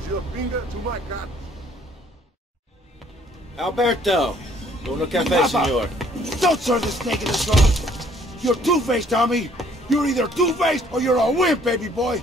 Raise your finger to my cat. Alberto, uno Papa, senor. Don't serve this snake in the sauce. You're two-faced, Tommy. You're either two-faced or you're a wimp, baby boy.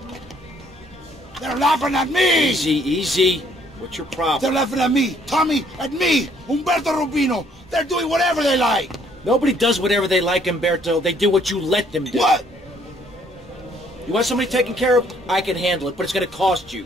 They're laughing at me. Easy, easy. What's your problem? They're laughing at me, Tommy, at me, Umberto Robina. They're doing whatever they like. Nobody does whatever they like, Umberto. They do what you let them do. What? You want somebody taken care of? I can handle it, but it's gonna cost you.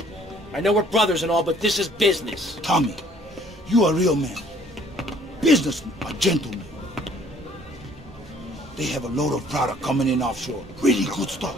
I know we're brothers and all, but this is business. Tommy, you are a real man. Businessman, a gentleman. They have a load of product coming in offshore. Really good stuff.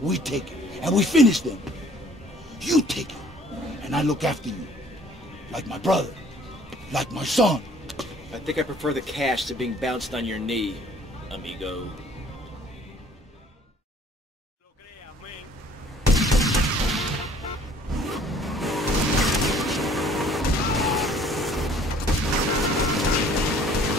We take it, and we finish them. You take it, and I look after you. Like my brother. Like my son. I think I prefer the cash to being bounced on your knee, amigo.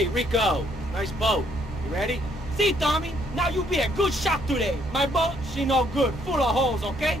Hey, Rico. Nice boat. You ready? See, Tommy, now you be a good shot today. My boat, she no good, full of holes, okay?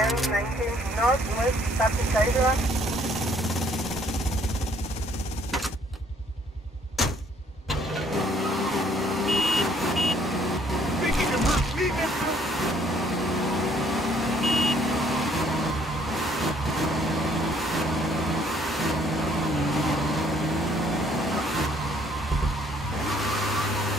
10, 19 northwest, Tapicailan.